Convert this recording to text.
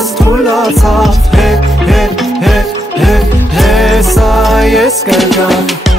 Ես թուլացավ, հե, հե, հե, հե, հե, սա ես կգամ